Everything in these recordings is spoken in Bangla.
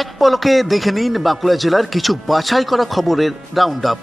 এক পলকে দেখে নিন বাঁকুড়া জেলার কিছু বাছাই করা খবরের রাউন্ড আপ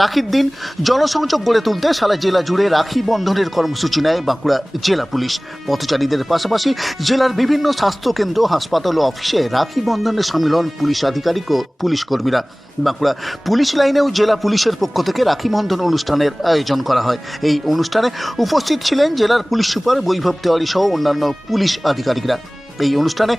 রাখির দিন জনসংযোগ গড়ে তুলতে সারা জেলা জুড়ে রাখি বন্ধনের কর্মসূচি নেয় বাঁকুড়া জেলা পুলিশ। পথচারীদের পাশাপাশি জেলার বিভিন্ন স্বাস্থ্যকেন্দ্র, হাসপাতাল ও অফিসে রাখি বন্ধনে সামিল হন পুলিশ আধিকারিক ও পুলিশ কর্মীরা। বাঁকুড়া পুলিশ লাইনেও জেলা পুলিশের পক্ষ থেকে রাখি বন্ধন অনুষ্ঠানের আয়োজন করা হয়। এই অনুষ্ঠানে উপস্থিত ছিলেন জেলার পুলিশ সুপার বৈভব তেওয়ারি সহ অন্যান্য পুলিশ আধিকারিকরা। এই অনুষ্ঠানে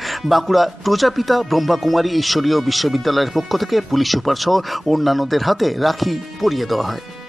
বাঁকুড়া প্রজাপিতা ব্রহ্মাকুমারী ঈশ্বরীয় বিশ্ববিদ্যালয়ের পক্ষ থেকে পুলিশ সুপার সহ অন্যান্যদের হাতে রাখি পরিয়ে দেওয়া হয়।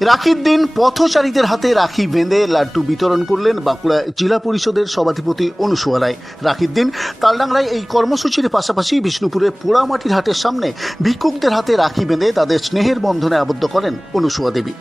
রাখির দিন পথচারীদের হাতে রাখি বেঁধে লাড্ডু বিতরণ করলেন বাঁকুড়া জেলা পরিষদের সভাধিপতি অনুসুয়া রায়। রাখির দিন তালডাংরায় এই কর্মসূচির পাশাপাশি বিষ্ণুপুরে পোড়ামাটির হাটের সামনে ভিক্ষুকদের হাতে রাখি বেঁধে তাদের স্নেহের বন্ধনে আবদ্ধ করেন অনুসুয়া দেবী।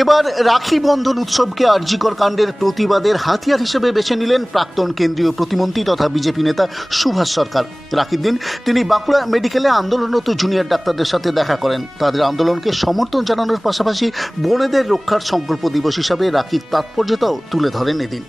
এবার রাখি বন্ধন উৎসবকে আরজিকর কাণ্ডের প্রতিবাদের হাতিয়ার হিসেবে বেছে নিলেন প্রাক্তন কেন্দ্রীয় প্রতিমন্ত্রী তথা বিজেপি নেতা সুভাষ সরকার। রাখির দিন তিনি বাঁকুড়া মেডিকেলে আন্দোলনরত জুনিয়র ডাক্তারদের সাথে দেখা করেন। তাদের আন্দোলনকে সমর্থন জানানোর পাশাপাশি বোনেদের রক্ষার সংকল্প দিবস হিসাবে রাখির তাৎপর্যতাও তুলে ধরেন এদিন।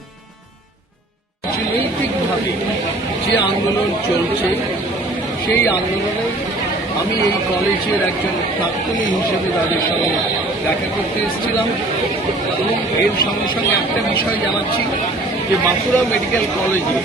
যে আন্দোলন চলছে, সেই আন্দোলনে আমি এই কলেজের একজন প্রাক্তনী হিসেবে তাদের সঙ্গে দেখা করতে এসেছিলাম। এবং এর সঙ্গে সঙ্গে একটা বিষয় জানাচ্ছি যে বাঁকুড়া মেডিকেল কলেজে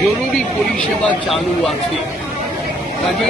জরুরি পরিষেবা চালু আছে। কাজে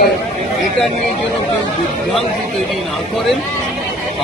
এটা নিয়ে যেন কেউ বিভ্রান্তি তৈরি না করেন।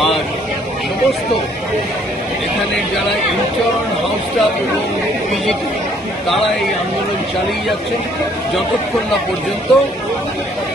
আর সমস্ত এখানে যারা ইন্টার্ন হাউস স্টাফ এবং বিজেপি তারা এই আন্দোলন চালিয়ে যাচ্ছেন যতক্ষণ না পর্যন্ত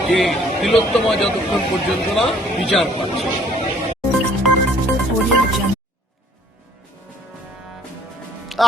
যে তিলোত্তমা যতক্ষণ পর্যন্ত না বিচার পাচ্ছে।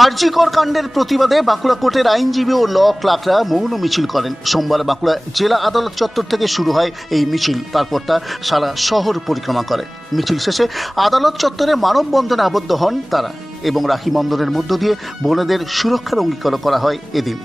আরজিকর কাণ্ডের প্রতিবাদে বাঁকুড়া কোর্টের আইনজীবী ও ল ক্লার্করা মৌন মিছিল করেন। সোমবার বাঁকুড়া জেলা আদালত চত্বর থেকে শুরু হয় এই মিছিল। তারপর তা সারা শহর পরিক্রমা করে। মিছিল শেষে আদালত চত্বরে মানববন্ধনে আবদ্ধ হন তারা এবং রাখি বন্ধনের মধ্য দিয়ে বোনেদের সুরক্ষার অঙ্গীকার করা হয় এদিন।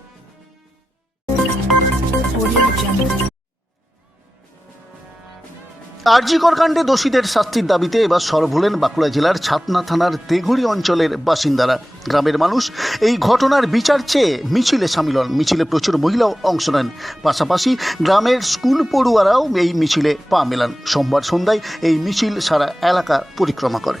আরজিকর কাণ্ডে দোষীদের শাস্তির দাবিতে এবার সরব হলেন বাঁকুড়া জেলার ছাতনা থানার তেঘুড়ি অঞ্চলের বাসিন্দারা। গ্রামের মানুষ এই ঘটনার বিচার চেয়ে মিছিলে সামিল হন। মিছিলে প্রচুর মহিলাও অংশ নেন। পাশাপাশি গ্রামের স্কুল পড়ুয়ারাও এই মিছিলে পা মেলান। সোমবার সন্ধ্যায় এই মিছিল সারা এলাকা পরিক্রমা করে।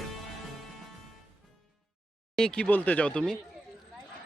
কি বলতে চাও তুমি?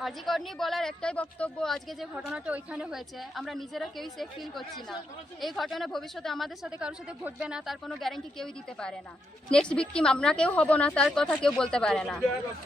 আজিকর নিয়ে বলার একটাই বক্তব্য, আজকে যে ঘটনাটা ওইখানে হয়েছে, আমরা নিজেরা কেউই সেফ ফিল করছি না। এই ঘটনা ভবিষ্যতে আমাদের সাথে কারোর সাথে ঘটবে না, তার কোনো গ্যারান্টি কেউই দিতে পারে না। নেক্সট ভিকটিম আমরা কেউ হব না, তার কথা কেউ বলতে পারে না।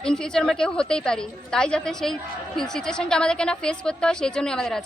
ইন ফিউচার আমরা কেউ হতেই পারি। তাই যাতে সেই সিচুয়েশনটা আমাদেরকে না ফেস করতে হয়, সেই জন্যই আমাদের আজ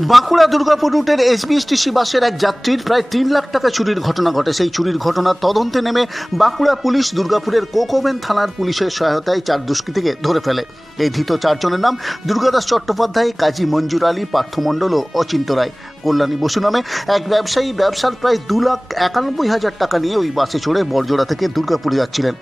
বাঁকুড়া দুর্গাপুর রুটের এসবিএসটিসি বাসের এক যাত্রীর প্রায় তিন লাখ টাকা চুরির ঘটনা ঘটে। সেই চুরির ঘটনার তদন্তে নেমে বাঁকুড়া পুলিশ দুর্গাপুরের কোকোবেন থানার পুলিশের সহায়তায় চার দুষ্কৃতীকে ধরে ফেলে। এই ধৃত চারজনের নাম দুর্গাদাস চট্টোপাধ্যায়, কাজী মঞ্জুর আলী, পার্থমণ্ডল ও অচিন্ত রায়। কল্যাণী বসু নামে এক ব্যবসায়ী ব্যবসার প্রায় দু লাখ একানব্বই হাজার টাকা নিয়ে ওই বাসে চড়ে বড়জোড়া থেকে দুর্গাপুরে যাচ্ছিলেন।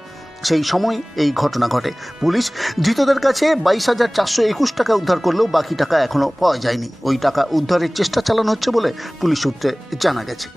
সেই সময় এই ঘটনা ঘটে। পুলিশ ধৃতদের কাছে বাইশ হাজার চারশো একুশ টাকা উদ্ধার করলেও বাকি টাকা এখনও পাওয়া যায়নি। ওই টাকা উদ্ধারের চেষ্টা চালানো হচ্ছে বলে পুলিশ সূত্রে জানা গেছে।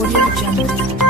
Audio Jungle.